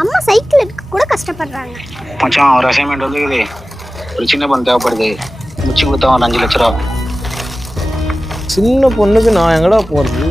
அம்மா சைக்கிள் எடுக்க கூட கஷ்டப்படுறாங்க. மச்சான் ஒரு அசைன்மெண்ட் வந்துக்குது ஒரு சின்ன பொண்ணு தேவைப்படுது. முடிச்சு கொடுத்தா ஒரு அஞ்சு லட்ச ரூபா. சின்ன பொண்ணுக்கு நான் எங்கடா போறது?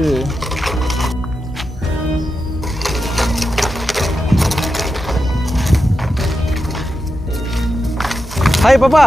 ஹாய் பாப்பா.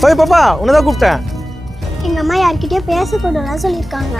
ஹாய் பாப்பா. உன்னதான் கூப்பிட்டேன். எங்க அம்மா யார்கிட்டயும் பேசக்கூடாதுன்னு சொல்லியிருக்காங்க.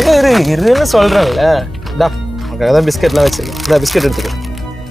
இரு இரு இருன்னு சொல்றேன்ல. டா உனக்காக தான் பிஸ்கெட்லாம் வச்சிருக்கேன். இந்த பிஸ்கெட் எடுத்துக்கோ.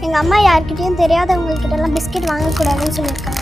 எங்க அம்மா யார்கிட்டயும் தெரியாதவங்க கிட்ட எல்லாம் பிஸ்கெட் வாங்கக்கூடாதுன்னு சொல்லியிருக்காங்க.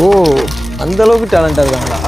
ஓ அந்த அளவுக்கு டேலண்டாக இருக்காங்களா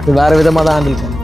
இது வேற விதமாக தான் ஹேண்டில் பண்ணும்.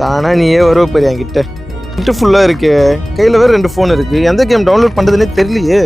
தானா நீயே வருவ பெரிய என்கிட்ட? கிட்ட ஃபுல்லாக இருக்கு. கையில் வேற ரெண்டு ஃபோன் இருக்கு. எந்த கேம் டவுன்லோட் பண்ணுறதுனே தெரியலையே.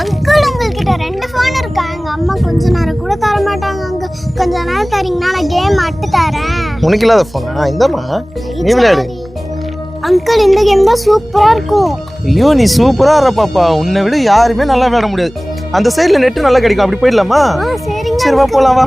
அங்கிள் உங்ககிட்ட ரெண்டு ஃபோன் இருக்கா? எங்க அம்மா கொஞ்ச நேரம் கூட தர மாட்டாங்க அங்க. கொஞ்ச நேரம் தரீங்கன்னா நான் கேம் அட்டு தரேன். உனக்கு இல்லாத ஃபோனா இந்தாம்மா. நீ விளையாடு. அங்கிள் இந்த கேம் தான் சூப்பரா இருக்கும். ஐயோ நீ சூப்பராக இருற பாப்பா. உன்னை விட யாருமே நல்லா விளையாட முடியாது. அந்த சைடில் நெட்டு நல்லா கிடைக்கும். அப்படி போயிடலாமா? ஆ சரிங்க சரி வா போலாம் வா.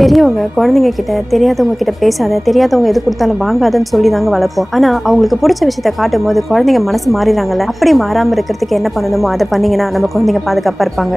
பெரியவங்க குழந்தைங்க கிட்ட தெரியாதவங்க கிட்ட பேசாத. தெரியாதவங்க எது கொடுத்தாலும் வாங்காதன்னு சொல்லி தாங்க வளர்ப்போம். ஆனா அவங்களுக்கு பிடிச்ச விஷயத்த காட்டும் போது குழந்தைங்க மனசு மாறிடுறாங்கல்ல. அப்படி மாறாம இருக்கிறதுக்கு என்ன பண்ணணுமோ அதை பண்ணீங்கன்னா நம்ம குழந்தைங்க பாதுகாப்பா இருப்பாங்க.